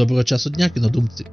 Доброго часу дня, кінодумці!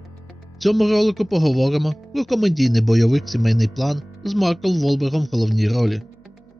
В цьому ролику поговоримо про комедійний бойовик Сімейний план з Марком Волбергом в головній ролі.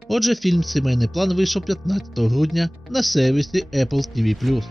Отже, фільм Сімейний план вийшов 15 грудня на сервісі Apple TV+.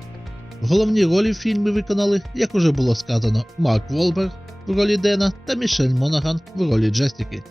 Головні ролі в фільмі виконали, як уже було сказано, Марк Волберг в ролі Дена та Мішель Монаган в ролі Джесіки.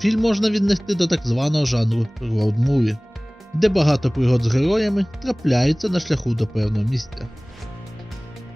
Фільм можна віднести до так званого жанру movie, де багато пригод з героями трапляються на шляху до певного місця.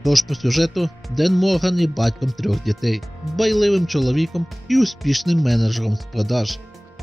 Тож по сюжету Ден Морган є батьком трьох дітей, дбайливим чоловіком і успішним менеджером з продаж,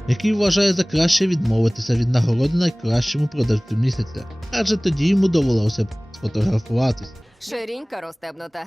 який вважає за краще відмовитися від нагороди найкращому продавцю місяця, адже тоді йому довелося б сфотографуватись. Ширінька розстебнута.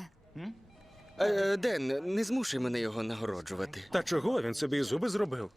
Е, Ден, не змушуй мене його нагороджувати. Та чого він собі зуби зробив?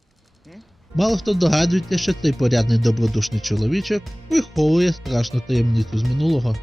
Мало хто догадується, що цей порядний добродушний чоловічок виховує страшну таємницю з минулого.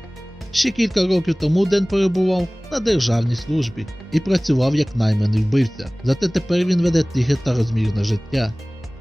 Ще кілька років тому Ден перебував на державній службі і працював як найманий вбивця, зате тепер він веде тихе та розмірне життя.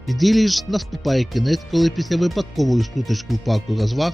Ідилі ж наступає кінець, коли після випадкової сутички в парку розваг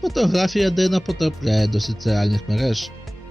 фотографія Дена потрапляє до соціальних мереж.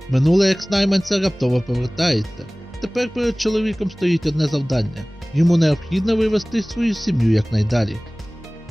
Минуле екс-найманця раптово повертається. Тепер перед чоловіком стоїть одне завдання. Йому необхідно вивести свою сім'ю якнайдалі.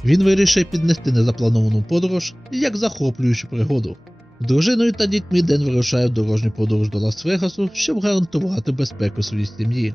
Він вирішує піднести незаплановану подорож як захоплюючу пригоду. З дружиною та дітьми Ден вирушає в дорожню подорож до Лас-Вегасу, щоб гарантувати безпеку своїй сім'ї.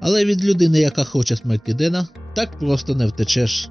Але від людини, яка хоче смерті Дена, так просто не втечеш.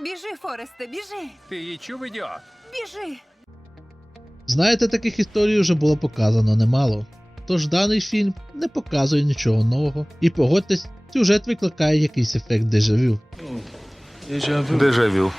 Біжи, Форесте, біжи! Ти її чув, ідіот? Біжи! Знаєте, таких історій вже було показано немало. Тож даний фільм не показує нічого нового, і погодьтесь, сюжет викликає якийсь ефект дежавю. Дежавю.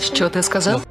Що ти сказав?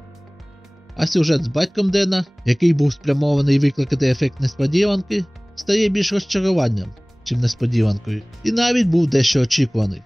А сюжет з батьком Дена, який був спрямований викликати ефект несподіванки, стає більш розчаруванням, чим несподіванкою, і навіть був дещо очікуваний.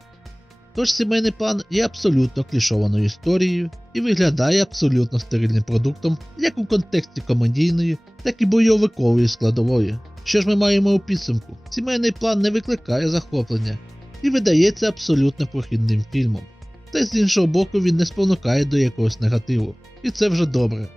Тож сімейний план є абсолютно клішованою історією і виглядає абсолютно стерильним продуктом як у контексті комедійної, так і бойовикової складової. Що ж ми маємо у підсумку? Сімейний план не викликає захоплення і видається абсолютно прохідним фільмом. Та й з іншого боку він не спонукає до якогось негативу, і це вже добре.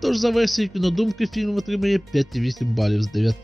Тож за версією кінодумки фільм отримує 5,8 балів з 9.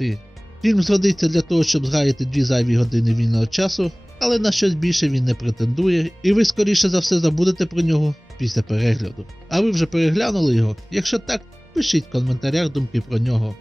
Фільм згодиться для того, щоб згаяти дві зайві години вільного часу, але на щось більше він не претендує, і ви скоріше за все забудете про нього після перегляду. А ви вже переглянули його? Якщо так, пишіть в коментарях думки про нього.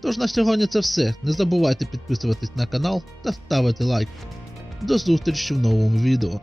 Тож на сьогодні це все. Не забувайте підписуватись на канал та ставити лайк. До зустрічі в новому відео.